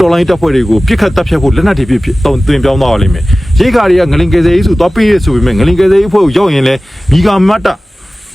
တော်လိုင်းတပ်ဖွဲ့တွေကိုပြစ်ခတ်တပ်ဖြတ်ဖို့လက်နက်တွေပြဖြစ်တုံတွင်ပြောင်းသွားပါလိမ့်မယ်ရိတ်ခါတွေကငလင်ကယ်ဆယ်ရေးဆိုသွားပေးရဆိုပေမဲ့ငလင်ကယ်ဆယ်ရေးဖွဲ့ကိုရောက်ရင်လည်းမိဂါမတ်တ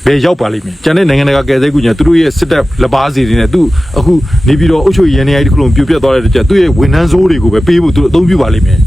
ဘယ်ရောက်ပါလိမ့်မယ်ကျန်တဲ့နိုင်ငံတကာကယ်ဆယ်ကူညာသူတို့ရဲ့စစ်တပ်လက်ပါစီတွေနဲ့သူအခုနေပြီးတော့အုပ်ချုပ်ရေးရန်နေရာကြီးတစ်ခုလုံးပြိုပြတ်သွားတဲ့တကြသူ့ရဲ့ဝန်ထမ်းစိုးတွေကိုပဲပေးဖို့သူတို့အသုံးပြုပါလိမ့်မယ်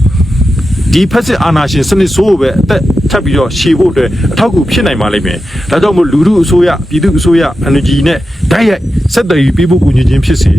ဒီဖက်စစ်အာဏာရှင်စနစ်ဆိုးကိုပဲအသက်ထပ်ပြီးတော့ရှေ့ဖို့အတွက်အထောက်အကူဖြစ်နိုင်ပါလိမ့်မယ်။ဒါကြောင့်မို့လူထုအစိုးရပြည်သူအစိုးရ energy နဲ့ဓာတ်ရိုက်ဆက်သွယ်ပြီးပြည်ဖို့ကူညီခြင်းဖြစ်စေ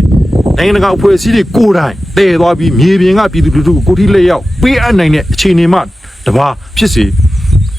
နိုင်ငံတကာအဖွဲ့အစည်းတွေကိုယ်တိုင်တည်သွားပြီးမြေပြင်ကပြည်သူလူထုကိုကိုထိလက်ရောက်ပေးအပ်နိုင်တဲ့အခြေအနေမှတပါဖြစ်စေ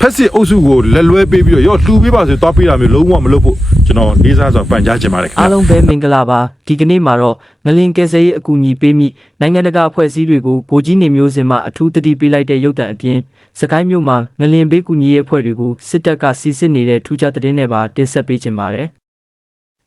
ဖက်စစ်အုပ်စုကိုလက်လွဲပေးပြီးတော့ရောလှူပေးပါဆိုသွားပေးတာမျိုးလုံးဝမလုပ်ဖို့ကျွန်တော်လေးစားစွာပန်ကြားချင်ပါတယ်ခင်ဗျာအားလုံးပဲမင်္ဂလာပါဒီကနေ့မှာတော့ငလင်ကယ်ဆယ်ရေးအကူအညီပေးမိနိုင်ငံတကာအဖွဲ့အစည်းတွေကိုဗိုလ်ကြီးနေမျိုးစင်မှအထူးတတိပေးလိုက်တဲ့ရုပ်တံအပြင်စကိုင်းမြို့မှာငလင်ဘေးကူညီရေးအဖွဲ့တွေကိုစစ်တပ်ကစီစစ်နေတဲ့ထူးခြားသတင်းတွေပါတင်ဆက်ပေးချင်ပါတယ်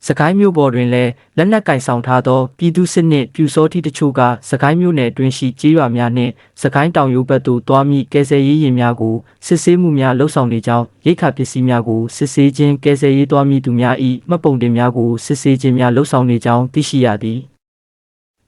စကိုင်းမြို့ပေါ်တွင်လည်းလက်နက်ကင်ဆောင်ထားသောပြည်သူစစ်နှင့်ပြူစောတိတချို့ကစကိုင်းမြို့နယ်အတွင်းရှိကြေးရွာများနှင့်စကိုင်းတောင်ရိုးဘက်သို့တွားမိကယ်ဆယ်ရေးရင်များကိုစစ်ဆေးမှုများလှုပ်ဆောင်နေကြောင်းရိတ်ခါပစ္စည်းများကိုစစ်ဆေးခြင်းကယ်ဆယ်ရေးတွားမိသူများ၏မှတ်ပုံတင်များကိုစစ်ဆေးခြင်းများလှုပ်ဆောင်နေကြောင်းသိရှိရသည်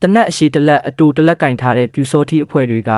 တနက်အရှိတလက်အတူတလက်ကင်ထားတဲ့ပြူစောတိအဖွဲ့တွေက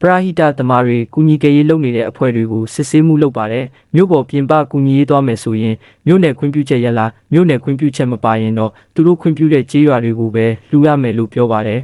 ပရာဟိတသမားတွေကုညီကရေးလုပ်နေတဲ့အဖွဲ့တွေကိုစစ်ဆေးမှုလုပ်ပါတယ်မြို့ပေါ်ပြင်ပကုညီရေးသွားမယ်ဆိုရင်မြို့နယ်ခွင့်ပြုချက်ရလားမြို့နယ်ခွင့်ပြုချက်မပါရင်တော့သူတို့ခွင့်ပြုတဲ့ကြေးရွာတွေကိုပဲလူရမယ်လို့ပြောပါတယ်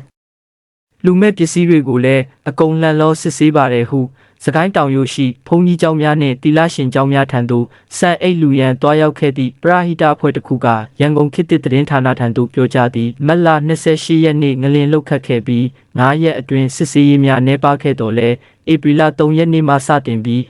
လူမဲ့ပစ္စည်းတွေကိုလည်းအကုန်လန့်လောစစ်ဆေးပါတယ်ဟု စကိုင်းတောင်ရိုးရှိဘုံကြီးကျောင်းများနှင့်တီလာရှင်ကျောင်းများထံသို့စံအိတ်လူရန်တွားရောက်ခဲ့သည့်ပရာဟိတအဖွဲ့တစ်ခုကရန်ကုန်ခေတ်သစ်သတင်းဌာနထံသို့ပြောကြားသည်မက်လာ28ရက်နေ့ငလင်လုတ်ခတ်ခဲ့ပြီး9ရက်အတွင်းစစ်ဆေးရေးများနှဲပါခဲ့တော်လဲဧပြီလ3ရက်နေ့မှစတင်ပြီး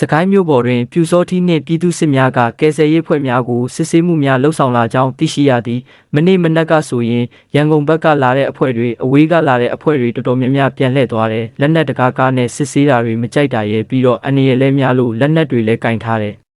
စကိုင်းမြို့ပေါ်တွင် ပြူစောထီးနှင့်ပြည်သူစစ်များကကယ်ဆယ်ရေးဖွဲ့များကိုစစ်ဆေးမှုများလှုပ်ဆောင်လာကြောင်းသိရှိရသည်မနေ့မနက်ကဆိုရင်ရန်ကုန်ဘက်ကလာတဲ့အဖွဲ့တွေအဝေးကလာတဲ့အဖွဲ့တွေတော်တော်များများပြန်လှည့်သွားတယ်လက်နက်တကားကားနဲ့စစ်ဆေးတာတွေမကြိုက်တာရဲ့ပြီးတော့အနေရလဲများလို့လက်နက်တွေလည်းကင်ထားတယ်ဘ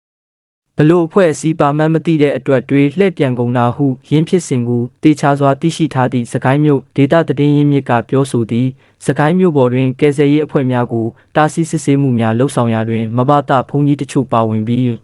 လို့အဖွဲ့အစည်းပါမှန်းမသိတဲ့အတွက်တွေလှည့်ပြန်ကုန်တာဟုရင်းဖြစ်စဉ်ကိုတေချာစွာသိရှိထားသည့်စကိုင်းမြို့ဒေတာတည်င်းရင်းမြစ်ကပြောဆိုသည်စကိုင်းမြို့ပေါ်တွင်ကယ်ဆယ်ရေးအဖွဲ့များကိုတားဆီးစစ်ဆေးမှုများလှုပ်ဆောင်ရာတွင်မဘာတာဘုံကြီးတချို့ပါဝင်ပြီး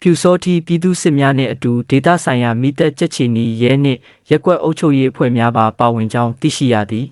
ဖြူစောတိပြည်သူစစ်များနှင့်အတူဒေတာဆိုင်ရာမိသက်ချက်ချီနီရဲနှင့်ရက်ကွက်အုပ်ချုပ်ရေးအဖွဲ့များပါပါဝင်ကြောင်းသိရှိရသည်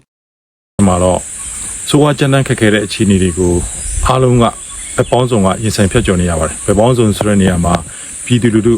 ဒီမှာတော့ဆိုဝါကြမ်းတမ်းခက်ခဲတဲ့အခြေအနေတွေကိုအားလုံးက ဘက်ပေါင်းစုံကရင်ဆိုင်ဖြတ်ကျော်နေရပါတယ်ဘက်ပေါင်းစုံဆိုတဲ့နေရာမှာပြည်သူလူထု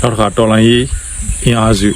နောက်တစ်ခါတော်လိုင်းရေးအင်အားစု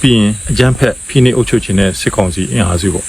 ပြီးရင်အကြမ်းဖက်ဖိနှိပ်အုပ်ချုပ်ခြင်းနဲ့စစ်ကောင်စီအင်အားစုပေါ့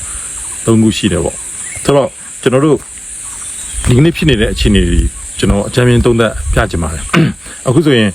သုံးခုရှိတယ်ပေါ့ဆိုတော့ကျွန်တော်တို့ဒီကနေ့ဖြစ်နေတဲ့အခြေအနေတွေကျွန်တော်အကြမ်းဖျင်းသုံးသပ်ပြချင်ပါတယ်အခုဆိုရင်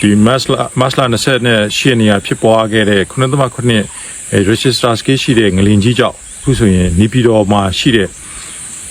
ဒီမတ်လာမတ်လာ20နဲ့ရှေ့နေရဖြစ်ပွားခဲ့တဲ့9.9အဲ register scale ရှိတဲ့ငလင်ကြီးကြောင့်အခုဆိုရင်နေပြည်တော်မှာရှိတဲ့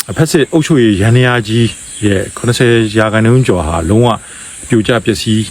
အဖက်စစ်အုပ်ချုပ်ရေးရန်နေရာကြီး ရဲ့80ရာခိုင်နှုန်းကျော်ဟာလုံးဝပြိုကျပျက်စီး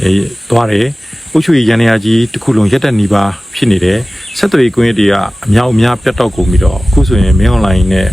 အဲသွားတယ်အုပ်ချုပ်ရေးရန်နေရာကြီးတစ်ခုလုံးရက်တက်နေပါဖြစ်နေတယ်ဆက်သွယ်ရေးကွင်းရက်တွေကအများအများပြတ်တောက်ကုန်ပြီးတော့အခုဆိုရင်မင်းအွန်လိုင်းနဲ့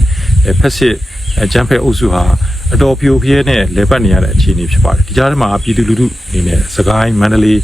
အဲဖက်စစ်အကြမ်းဖက်အုပ်စုဟာအတော်ပြိုပြဲနဲ့လဲပတ်နေရတဲ့အခြေအနေဖြစ်ပါတယ်ဒီကြားထဲမှာပြည်သူလူထုအနေနဲ့စကိုင်းမန္တလေး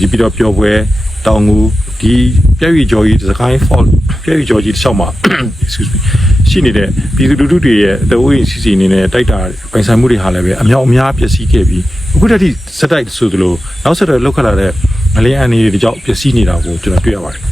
ဒီပြီးတော့ပျော်ပွဲ တောင်ငူဒီပြည့်ရီကျော်ကြီးစကိုင်း fall ပြည့်ရီကျော်ကြီးတစ်လျှောက်မှာ excuse me ရှိနေတဲ့ပြည်သူလူထုတွေရဲ့တအိုးရင်စီစီအနေနဲ့တိုက်တာပိုင်ဆိုင်မှုတွေဟာလည်းပဲအများအများပျက်စီးခဲ့ပြီးအခုတည်းကစက်တိုက်ဆိုသလိုနောက်ဆက်တွဲလောက်ခလာတဲ့ငလင်းအန်နေတွေကြောင့်ပျက်စီးနေတာကိုကျွန်တော်တွေ့ရပါတယ်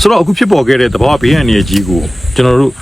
ဆိုတော့အခုဖြစ်ပေါ်ခဲ့တဲ့သဘောဘေးအန္တရာယ်ကြီးကိုကျွန်တော်တို့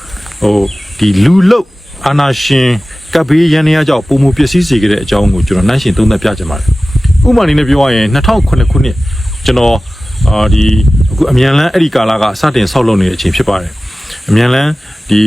ဟိုဒီလူလုတ်အာနာရှင်ကပ်ဘေးရန်နေရကြောင့်ပုံမပျက်စီးစေခဲ့တဲ့အကြောင်းကိုကျွန်တော်နှိုင်းရှင်သုံးသပ်ပြချင်ပါတယ်ဥပမာအနေနဲ့ပြောရရင်2009ခုနှစ် ကျွန်တော်အာဒီအခုအမြန်လန်းအဲ့ဒီကာလာကစတင်ဆောက်လုပ်နေတဲ့အချိန်ဖြစ်ပါတယ်အမြန်လန်းဒီ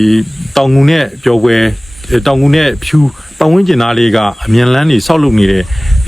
တောင်ငူနဲ့ပျော်ပွဲတောင်ငူနဲ့ဖြူပတ်ဝန်းကျင်သားလေးကအမြန်လန်းနေဆောက်လုပ်နေတဲ့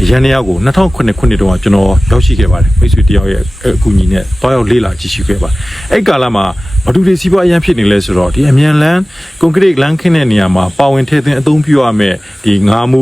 ရန်နေရကို2009ခုနှစ်တုန်းကကျွန်တော်ရောက်ရှိခဲ့ပါတယ်မိတ်ဆွေတယောက်ရဲ့အကူအညီနဲ့တွားရောက်လေ့လာကြည့်ရှုခဲ့ပါတယ်အဲ့ကာလမှာဘာတူတွေစီးပွားအရန်ဖြစ်နေလဲဆိုတော့ဒီအမြန်လန်းကွန်ကရစ်လမ်းခင်းတဲ့နေရာမှာပါဝင်ထည့်သွင်းအသုံးပြုရမယ်ဒီငါးမူ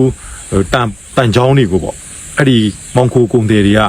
တန်တန်ချောင်းတွေကိုပေါ့အဲ့ဒီမောင်ခိုကုန်တယ်တွေက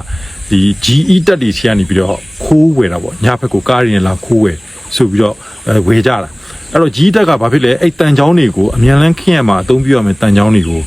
ဒီ GE တက်တွေဆီကနေပြီးတော့ခိုးဝယ်တာပေါ့ညဘက်ကိုကားရင်းလာခိုးဝယ်ဆိုပြီးတော့အဲဝယ်ကြတာအဲ့တော့ G တက်ကဘာဖြစ်လဲအဲ့တန်ချောင်းတွေကိုအမြန်လန်းခင်းရမှာအသုံးပြုရမယ်တန်ချောင်းတွေကို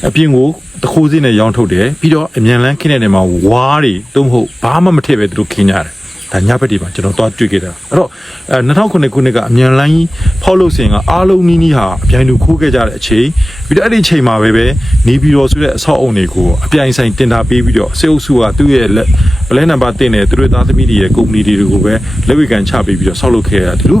အပြင်ကိုတခိုးစင်းနဲ့ရောင်းထုတ်တယ်ပြီးတော့အမြန်လန်းခင်းတဲ့နေရာမှာဝါးတွေတုံးဟုတ်ဘာမှမထည့်ပဲသူတို့ခင်းကြတယ် ဒါညဘက်ဒီမှာကျွန်တော်သွားတွေ့ခဲ့တာအဲ့တော့အဲ2009ခုနှစ်ကအမြန်လိုင်းဖောက်လို့စင်ကအားလုံးနီးနီးဟာအပြိုင်တူခိုးခဲ့ကြတဲ့အချိန်ပြီးတော့အဲ့ဒီအချိန်မှာပဲပဲနေပြည်တော်ဆိုတဲ့အဆောက်အုံတွေကိုအပြိုင်ဆိုင်တင်တာပေးပြီးတော့စေအုပ်စုကသူ့ရဲ့လက်ပလဲနံပါတ်တင်တယ်သူတို့သားသမီးတွေရဲ့ကုမ္ပဏီတွေကိုပဲလက်ဝေကန်ချပေးပြီးတော့ဆောက်လုပ်ခဲ့ရတာဒီလို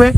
ပဲ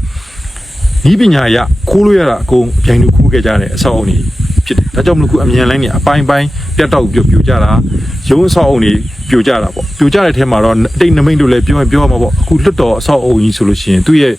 ဤပညာရခိုးလို့ရတာအကုန်ပြိုင်လူခိုးခဲ့ကြတဲ့အဆောက်အုံတွေ ဖြစ်တယ်။ဒါကြောင့်မလို့ခုအမြန်လိုင်းနေအပိုင်းပိုင်းပြတ်တောက်ပြပြိုကြတာရုံးအဆောက်အုံတွေပြိုကြတာပေါ့။ပြိုကြတဲ့အထဲမှာတော့အတိတ်နမိတ်တို့လည်းပြောရင်ပြောရမှာပေါ့။အခုလွတ်တော်အဆောက်အုံကြီးဆိုလို့ရှိရင်သူ့ရဲ့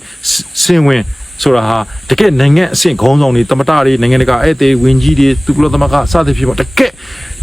စင်ဝင်ဆိုတာဟာတကယ်နိုင်ငံအဆင့်ခေါင်းဆောင်တွေတမတာတွေနိုင်ငံတကာအဲ့သေးဝင်ကြီးတွေသူကလသမကစသဖြင့်ပေါ့တကယ်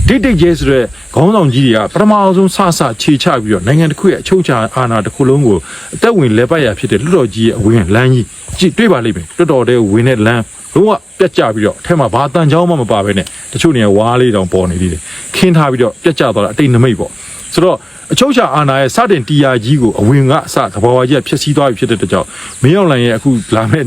ဒိတ်ဒိတ်ကျဲဆိုတဲ့ခေါင်းဆောင်ကြီးတွေကပထမအောင်ဆုံးစစခြေချပြီးတော့နိုင်ငံတစ်ခုရဲ့အချုပ်အခြာအာဏာတစ်ခုလုံးကိုအသက်ဝင်လဲပတ်ရဖြစ်တဲ့လွတ်တော်ကြီးရဲ့အဝင်လမ်းကြီးကြည့်တွေ့ပါလိမ့်မယ်လွတ်တော်တဲ့ဝင်တဲ့လမ်း လုံးဝပြတ်ကျပြီးတော့အထက်မှာဘာတန်ချောင်းမှမပါဘဲနဲ့တချို့နေရာဝါးလေးတောင်ပေါ်နေသေးတယ်ခင်းထားပြီးတော့ပြတ်ကျသွားတာအတိတ်နမိတ်ပေါ့ဆိုတော့အချုပ်ချာအာဏာရဲ့စတင်တီယာကြီးကိုအဝင်ကအစသဘာဝကြီးကဖျက်ဆီးသွားပြီဖြစ်တဲ့တကြောင်မင်းအောင်လှိုင်ရဲ့အခုလာမဲ့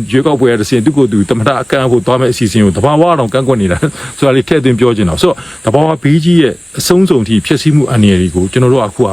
ရွေးကောက်ပွဲရတဲ့စင်သူ့ကိုယ်သူတမတာအကန့်ဖို့သွားမဲ့အစီအစဉ်ကိုသဘာဝတော့ကန့်ကွက်နေတာဆိုတာလေးထည့်သွင်းပြောချင်တော့ဆိုတော့သဘာဝဘေးကြီးရဲ့အဆုံးစုံထိဖျက်ဆီးမှုအန္တရာယ်တွေကိုကျွန်တော်တို့အခုက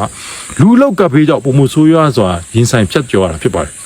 လူလောက်ကပ်ဘေးကြောင့်ပုံမဆိုးရွားစွာရင်ဆိုင်ဖြတ်ကျော်ရတာဖြစ်ပါတယ်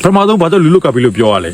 ပထမဆုံးဘာလို့လူလုကပ်ပြီးလို့ပြောရလဲ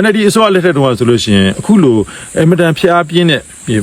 NLD အစိုးရလက်ထက်တုန်းကဆိုလို့ရှိရင်အခုလိုအမတန်ဖျားပြင်းတဲ့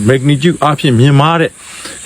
magnitude အဖြစ်မြင်မာတဲ့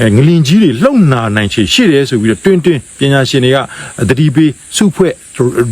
အဲငလင်ကြီးတွေလုံနာနိုင်ချေရှိတယ်ဆိုပြီးတော့တွင်းတွင်းပညာရှင်တွေကသတိပေးစုဖွဲ့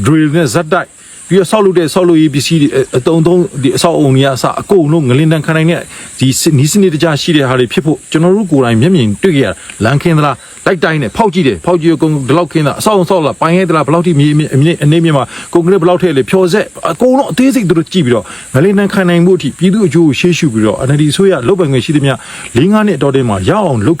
drill နဲ့ဇက်တိုက် ပြီးတော့ဆောက်လုပ်တဲ့ဆောက်လုပ်ရေးပစ္စည်းတွေအတုံးတုံးဒီအဆောက်အုံတွေကအစအကုန်လုံးငလင်တန်ခံနိုင်တဲ့ဒီနီးစနစ်တကျရှိတဲ့ဟာတွေဖြစ်ဖို့ကျွန်တော်တို့ကိုယ်တိုင်မျက်မြင်တွေ့ကြရလန်ခင်းသလားလိုက်တိုင်းနဲ့ဖောက်ကြည့်တယ်ဖောက်ကြည့်ရကုန်ဒီလောက်ခင်းတာအဆောက်အအုံဆောက်လာပိုင်းရဲသလားဘယ်လောက်ထိမြေအမြင့်အနေမြင့်မှာကွန်ကရစ်ဘယ်လောက်ထဲလေဖြော်ဆက်အကုန်လုံးအသေးစိတ်တို့ကြည့်ပြီးတော့ငလင်တန်ခံနိုင်မှုအထိပြည်သူအကျိုးကိုရှေ့ရှုပြီးတော့ NLD ဆိုရလုတ်ပိုင်ခွင့်ရှိသမျှ၄၅နှစ်အတော်တင်းမှာရအောင်လုပ်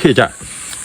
ခဲ့ကြ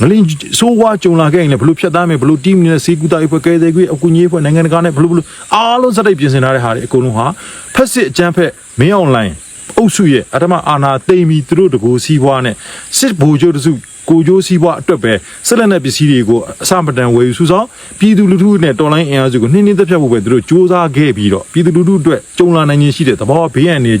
ငလင်ဆိုးဝါးကြုံလာခဲ့ရင်လည်းဘလို့ဖြတ်သားမယ်ဘလို့တီးမနဲ့စေကူတာအဖွဲ့ကဲတဲ့ကွေးအကူကြီးအဖွဲ့နိုင်ငံတကာနဲ့ဘလို့ဘလို့အားလုံးစက်တိုက်ပြင်ဆင်ထားတဲ့ဟာတွေအကုန်လုံးဟာဖက်စစ်အကြမ်းဖက်မင်းအွန်လိုင်းအုပ်စုရဲ့အထမအာနာသိမ်းပြီးသူတို့တကူစီးပွားနဲ့စစ်ဘူဂျိုတစုကိုကျိုးစီးပွားအတွက်ပဲဆက်လက်တဲ့ပစ္စည်းတွေကိုအစမတန်ဝယ်ယူစုဆောင်ပြည်သူလူထုနဲ့တော်လိုင်းအင်အားစုကိုနှင်းနှင်းသက်ဖြတ်ဖို့ပဲသူတို့စ조사ခဲ့ပြီးတော့ပြည်သူလူထုအတွက်ကြုံလာနိုင်ခြင်းရှိတဲ့သဘောဘေးအန္တရာယ်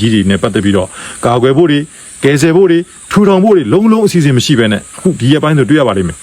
ကြီးတွေနဲ့ပတ်သက်ပြီးတော့ကာကွယ်ဖို့တွေ ကယ်ဆယ်ဖို့တွေထူထောင်ဖို့တွေလုံးလုံးအစီအစဉ်မရှိဘဲနဲ့အခုဒီရက်ပိုင်းဆိုတွေ့ရပါလိမ့်မယ်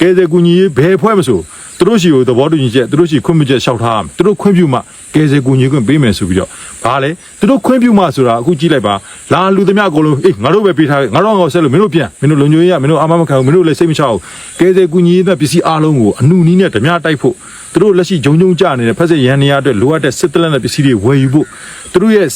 ကယ်ဆယ်ကူညီရေးဘယ်ဖွဲ့မဆိုသူတို့ရှိကိုသဘောတူညီချက်သူတို့ရှိခွင့်ပြုချက်လျှောက်ထားရမယ်သူတို့ခွင့်ပြုမှကယ်ဆယ်ကူညီခွင့်ပေးမယ်ဆိုပြီးတော့ဘာလဲသူတို့ခွင့်ပြုမှဆိုတာအခုကြည့်လိုက်ပါလာလူသမျှအကုန်လုံးအေးငါတို့ပဲပေးထားငါတို့ငါဆက်လို့မင်းတို့ပြန်မင်းတို့လုံညွေးရမင်းတို့အာမမခံဘူးမင်းတို့လည်းစိတ်မချဘူးကယ်ဆယ်ကူညီရေးတဲ့ပစ္စည်းအားလုံးကိုအနုနီးနဲ့ဓမြတိုက်ဖို့ သူတို့လက်ရှိဂျုံဂျုံကြနေတဲ့ဖက်စစ်ရန်နေရအတွက်လိုအပ်တဲ့စစ်တလက်နဲ့ပစ္စည်းတွေဝယ်ယူဖို့သူတို့ရဲ့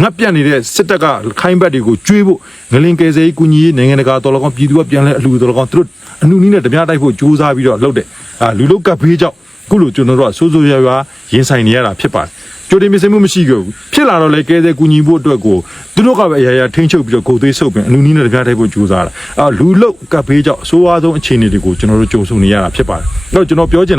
ငတ်ပြတ်နေတဲ့စစ်တပ်ကခိုင်းဘက်တွေကိုကျွေးဖို့ငလင်ကယ်ဆယ်ရေးကူညီရေးနိုင်ငံတကာတော်လကောင်ပြည်သူကပြန်လဲအလှူတော်လကောင်သူတို့အနုနီးနဲ့ဓမြတိုက်ဖို့ကြိုးစားပြီးတော့လုပ်တဲ့အာလူလုတ်ကပ်ဘေးကြောင့်ခုလိုကျွန်တော်တို့ကစိုးစိုးရွားရွားရင်ဆိုင်နေရတာဖြစ်ပါတယ်ကြိုတင်မြင်မှုမရှိကြဘူးဖြစ်လာတော့လေကဲတဲ့ကူညီဖို့အတွက်ကိုသူတို့ကပဲအရာရာထိန်းချုပ်ပြီးတော့ကိုသေးဆုပ်ပြီးအနုနီးနဲ့ဓမြတိုက်ဖို့ကြိုးစားတာအာလူလုတ်ကပ်ဘေးကြောင့်အဆိုးအဝါဆုံးအခြေအနေတွေကိုကျွန်တော်တို့ကြုံဆုံနေရတာဖြစ်ပါတယ်အဲ့တော့ကျွန်တော်ပြောချင်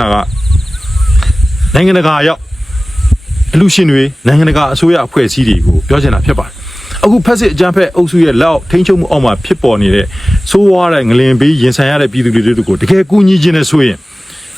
တာက နိုင်ငံတကာရောက်အလူရှင်တွေနိုင်ငံတကာအစိုးရအဖွဲ့အစည်းတွေကိုပြောချင်တာဖြစ်ပါတယ်အခုဖက်စစ်အကြမ်းဖက်အုပ်စုရဲ့လက်အောက်ထိန်းချုပ်မှုအောက်မှာဖြစ်ပေါ်နေတဲ့စိုးဝါးတဲ့ငလင်ဘေးရင်ဆိုင်ရတဲ့ပြည်သူတွေတို့ကိုတကယ်ကူညီခြင်းနဲ့ဆိုရင်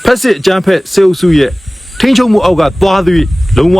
ဖက်စစ်အကြမ်းဖက်စေအုပ်စုရဲ့ထိန်းချုပ်မှုအောက်ကသွားသွေးလုံးဝ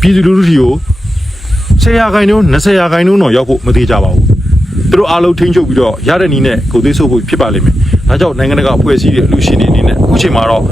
ပြည်သူလူထုတွေကိုဆရာခိုင်နှုန်း20ရာခိုင်နှုန်းတော့ရောက်ဖို့မသေးကြပါဘူးသူတို့အားလုံးထိန်းချုပ်ပြီးတော့ရတဲ့နည်းနဲ့ကိုယ်သေးဆုပ်ဖို့ဖြစ်ပါလိမ့်မယ်ဒါကြောင့်နိုင်ငံတကာအဖွဲ့အစည်းတွေအလူရှင်တွေအနေနဲ့အခုချိန်မှာတော့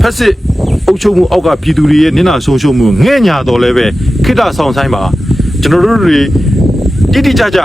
ဖက်စစ်အု ပ်ချုပ်မှုအောက်ကပြည်သူတွေရဲ့နင့်နာဆုံးရှုံးမှုငဲ့ညာတော်လဲပဲခိတ္တဆောင်ဆိုင်ပါကျွန်တော်တို့တွေတိတိကျကျ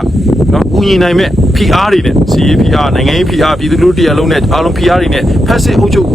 နော်ဦးညီနိုင်မဲ့ PR တွေနဲ့ CAPR နိုင်ငံရေး PR ပြည်သူလူထုတရားလုံးနဲ့အားလုံး PR တွေနဲ့ဖက်စစ်အုပ်ချုပ်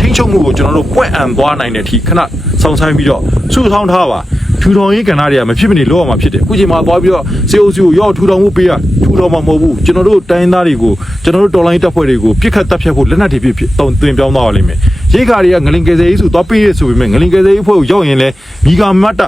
ထိန်းချုပ်မှုကိုကျွန်တော်တို့ပွင့်အံသွားနိုင်တဲ့အထိခဏဆောင်ဆိုင်ပြီးတော့စုဆောင်းထားပါ ထူထောင်ရေးကဏ္ဍတွေကမဖြစ်မနေလောက်ရမှာဖြစ်တယ်အခုချိန်မှာသွားပြီးတော့စေအိုစီကိုရောက်ထူထောင်မှုပေးရထူထောင်မှာမဟုတ်ဘူးကျွန်တော်တို့တိုင်းသားတွေကိုကျွန်တော်တို့တော်လိုင်းတပ်ဖွဲ့တွေကိုပြစ်ခတ်တပ်ဖြတ်ဖို့လက်နက်တွေပြဖြစ်တုံသွင်းပြောင်းသွားပါလိမ့်မယ်ရိတ်ခါတွေကငလင်ကယ်ဆယ်ရေးဆိုသွားပေးရဆိုပေမဲ့ငလင်ကယ်ဆယ်ရေးအဖွဲ့ကိုရောက်ရင်လည်းမိဂါမတ်တ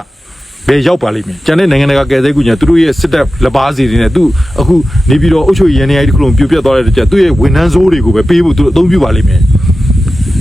ဘယ်ရောက်ပါလိမ့်မယ်ကျန်တဲ့နိုင်ငံတကာကယ်ဆယ်ကူညာသူတို့ရဲ့စစ်တပ်လက်ပါစီတွေနဲ့သူအခုနေပြီးတော့အုပ်ချုပ်ရေးရန်နေရာဒီခုလုံးပြိုပြတ်သွားတဲ့ကြသူ့ရဲ့ဝန်ထမ်းစိုးတွေကိုပဲပေးဖို့သူတို့အသုံးပြုပါလိမ့်မယ်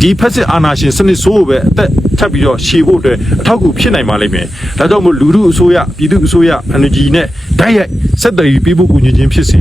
ဒီဖက်စစ်အာဏာရှင်စနစ်ဆိုးကိုပဲအသက်ထပ်ပြီးတော့ရှေ့ဖို့အတွက်အထောက်အကူဖြစ်နိုင်ပါလိမ့်မယ်။ဒါကြောင့်မို့လူထုအစိုးရပြည်သူအစိုးရ energy နဲ့ဓာတ်ရိုက်ဆက်သွယ်ပြီးပြည်ဖို့ကူညီခြင်းဖြစ်စေ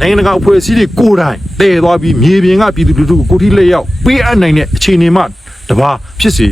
နိုင်ငံတကာအဖွဲ့အစည်းတွေကိုယ်တိုင်တည်သွားပြီးမြေပြင်ကပြည်သူလူထုကိုကိုယ်ထိလက်ရောက်ပေးအပ်နိုင်တဲ့အခြေအနေမှတပါဖြစ်စေ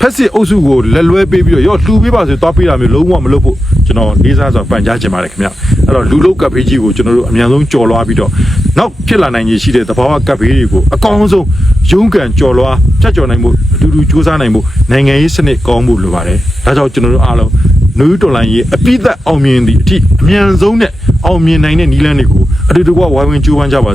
ဖက်စစ်အုပ်စုကိုလက်လွဲပေးပြီးတော့ရောလှူပေးပါဆိုသွားပေးတာမျိုးလုံးဝမလုပ်ဖို့ကျွန်တော်လေးစားစွာပန်ကြားချင်ပါတယ်ခင်ဗျအဲ့တော့လူလုတ်ကပ်ဖေးကြီးကိုကျွန်တော်တို့အမြန်ဆုံးကြော်လွားပြီးတော့ နောက်ဖြစ်လာနိုင်ရရှိတဲ့သဘာဝကပ်ဖေးတွေကိုအကောင်းဆုံးရုန်းကန်ကြော်လွားဖြတ်ကျော်နိုင်မှုအတူတူစူးစမ်းနိုင်မှုနိုင်ငံရေးစနစ်ကောင်းမှုလိုပါတယ်ဒါကြောင့်ကျွန်တော်တို့အားလုံးနယူးတော်လိုင်းရေးအပိသက်အောင်မြင်သည့်အထိအမြန်ဆုံးနဲ့အောင်မြင်နိုင်တဲ့နည်းလမ်းတွေကိုအတူတူကဝိုင်းဝန်းကြိုးပမ်းကြပါ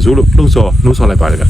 စို့လို့လှုံ့ဆော်နှိုးဆော်လိုက်ပါတယ်ဗျ